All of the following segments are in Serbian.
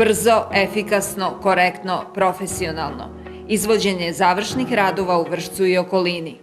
Brzo, efikasno, korektno, profesionalno. Izvođenje završnih radova u Vršcu i okolini.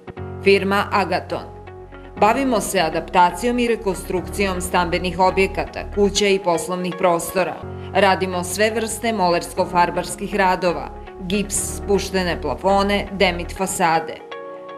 Firma Agaton. Bavimo se adaptacijom i rekonstrukcijom stambenih objekata, kuća i poslovnih prostora. Radimo sve vrste molersko-farbarskih radova, gips, spuštene plafone, demit fasade.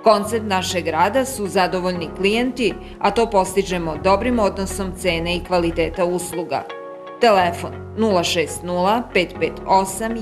Koncept našeg rada su zadovoljni klijenti, a to postižemo dobrim odnosom cene i kvaliteta usluga. Telefon 060 558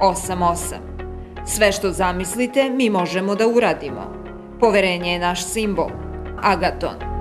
1588. Sve što zamislite mi možemo da uradimo. Poverenje je naš simbol. Agaton.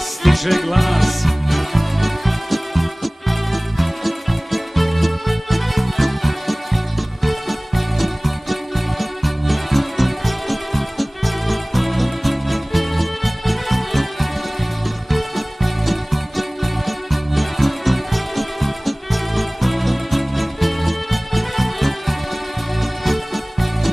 słyszę glas.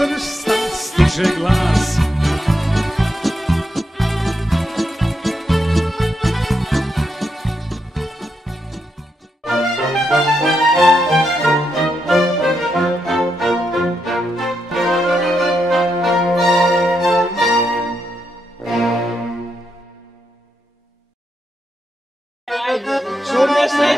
Konasz stać, ty żeglarz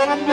Never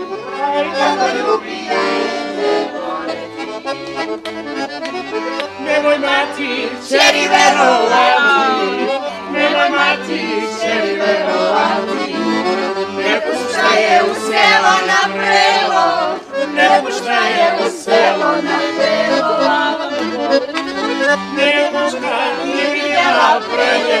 stop, never ne ne vidjela prelje,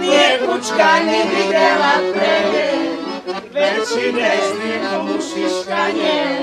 nije kučka ni vidjela prelje, već ide s njim u šiškanje,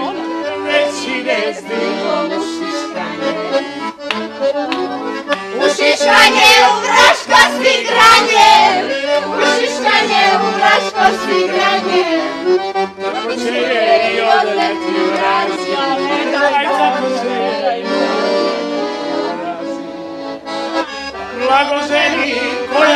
već ide s njim u šiškanje. U u vraško svigranje, u šiškanje, u vraško svigranje, će je i odleti u razje, daj tako će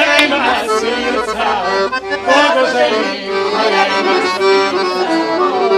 Ay, ya se daba,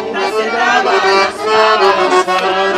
ya se daba, ya se daba, ya se daba,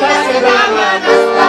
ya se daba, ya se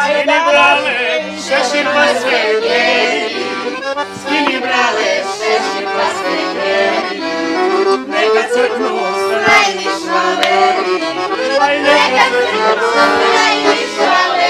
Skinny brale, šešir pa svete. Skinny brale, šešir pa svete. Neka crknu strajni šaleri. Neka crknu strajni šaleri.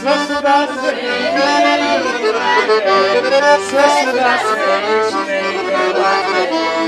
Sve su da se Sve su da se Sve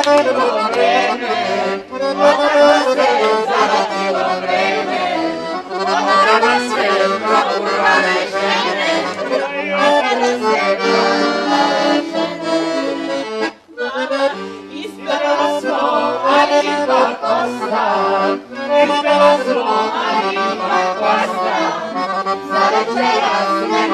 Thank you.